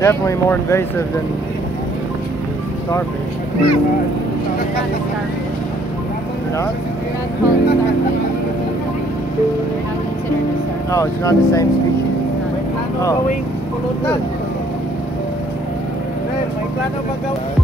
definitely more invasive than starfish. Not a starfish. They're not? Called starfish. They're not considered a starfish. Oh, it's not the same species. Oh. Gawing pulutan. Sir, may plano ba gawin?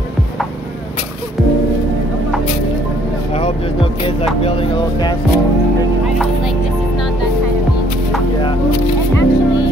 I hope there's no kids like building a little castle. I don't like this is not that kind of beach. Yeah. And actually,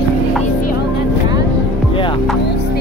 Yeah.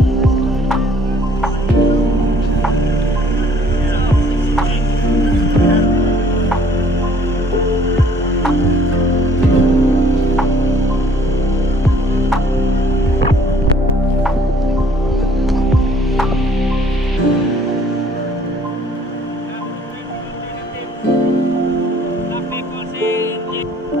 耶耶耶。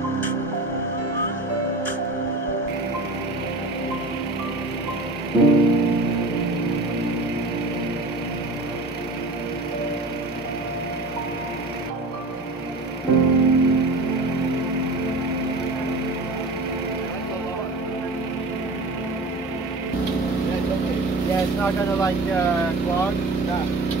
Yeah, it's not gonna like uh, clog. Yeah.